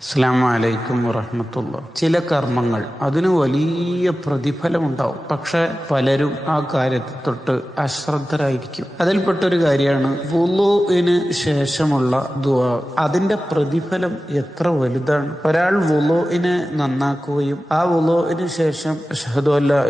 അസ്സാം വലൈക്കും വറഹമത്തുള്ള ചില കർമ്മങ്ങൾ അതിന് വലിയ പ്രതിഫലം ഉണ്ടാവും പക്ഷെ പലരും ആ കാര്യത്തെ തൊട്ട് അശ്രദ്ധരായിരിക്കും. അതിൽപ്പെട്ടൊരു കാര്യമാണ് വുളുവിന് ശേഷമുള്ള ദുവാ അതിന്റെ പ്രതിഫലം എത്ര വലുതാണ്? ഒരാൾ വുളുവിനെ നന്നാക്കുകയും ആ വുളുവിന് ശേഷം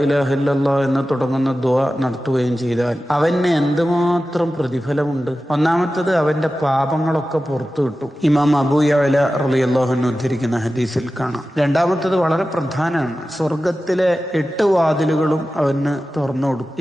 ഇലാഹ എന്ന് തുടങ്ങുന്ന ദുആ നടത്തുകയും ചെയ്താൽ അവന് എന്തുമാത്രം പ്രതിഫലമുണ്ട്? ഒന്നാമത്തത് അവന്റെ പാപങ്ങളൊക്കെ പുറത്തു കിട്ടും ഇമാം അബൂ യഅല റളിയല്ലാഹു അൻഹു ഉദ്ധരിക്കുന്ന ഹദീസിൽ കാണാം. രണ്ടാമത്തത് വളരെ പ്രധാനമാണ്. സ്വർഗത്തിലെ എട്ട് വാതിലുകളും അവന് തുറന്നു കൊടുക്കും.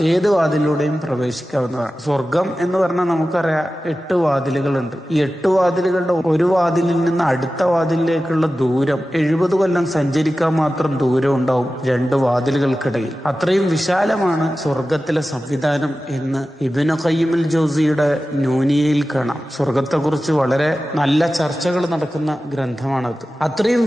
ഏത് വാതിലൂടെയും പ്രവേശിക്കാവുന്നതാണ്. സ്വർഗം എന്ന് പറഞ്ഞാൽ നമുക്കറിയാം എട്ട് വാതിലുകളുണ്ട്. ഈ എട്ട് വാതിലുകളുടെ ഒരു വാതിലിൽ നിന്ന് അടുത്ത വാതിലിലേക്കുള്ള ദൂരം എഴുപത് കൊല്ലം സഞ്ചരിക്കാൻ മാത്രം ദൂരം ഉണ്ടാവും രണ്ട് വാതിലുകൾക്കിടയിൽ. അത്രയും വിശാലമാണ് സ്വർഗത്തിലെ സംവിധാനം എന്ന് ഇബിന് ഖയ്യിമുൽ ജോസിയുടെ ന്യൂനിയയിൽ കാണാം. സ്വർഗത്തെക്കുറിച്ച് വളരെ നല്ല ചർച്ചകൾ നടക്കുന്ന ഗ്രന്ഥമാണത്. അത്രയും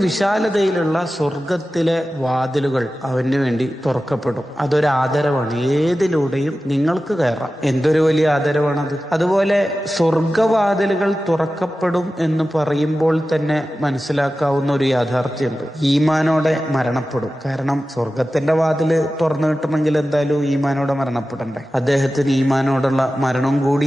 വിശാലതയിലുള്ള സ്വർഗത്തിലെ വാതിലുകൾ അവന് വേണ്ടി തുറക്കപ്പെടും. അതൊരു ആദരവാണ്. ഏതിലൂടെയും നിങ്ങൾക്ക് കയറാം. എന്തൊരു വലിയ ആദരവാണത്. അതുപോലെ സ്വർഗവാതിലുകൾ തുറക്കപ്പെടും എന്ന് പറയുമ്പോൾ തന്നെ മനസ്സിലാക്കാവുന്ന ഒരു യാഥാർത്ഥ്യമുണ്ട്. ഈമാനോടെ മരണപ്പെടും. കാരണം സ്വർഗത്തിന്റെ വാതിൽ തുറന്നു കിട്ടണമെങ്കിൽ എന്തായാലും ഈമാനോടെ മരണപ്പെടണ്ടേ? അദ്ദേഹത്തിന് ഈമാനോടുള്ള മരണം കൂടി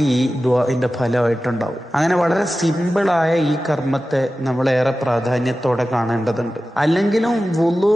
ഈ ദ്വാന്റെ ഫലമായിട്ടുണ്ടാവും. അങ്ങനെ വളരെ സിമ്പിളായ ഈ കർമ്മത്തെ നമ്മൾ ഏറെ പ്രാധാന്യത്തോടെ കാണേണ്ടതുണ്ട്. അല്ലെങ്കിലും വുളു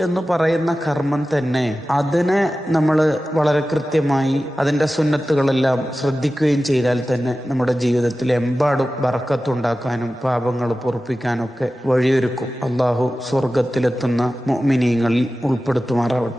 എന്ന് പറയുന്ന കർമ്മം തന്നെ അതിനെ നമ്മൾ വളരെ കൃത്യമായി അതിന്റെ സുന്നത്തുകളെല്ലാം ശ്രദ്ധിക്കുകയും ചെയ്താൽ തന്നെ നമ്മുടെ ജീവിതത്തിൽ എമ്പാടും വറക്കത്തുണ്ടാക്കാനും പാപങ്ങൾ പൊറപ്പിക്കാനൊക്കെ വഴിയൊരുക്കും. അള്ളാഹു സ്വർഗത്തിലെത്തുന്ന മോമിനിയങ്ങളിൽ ഉൾപ്പെടുത്തുമാറാവട്ടെ.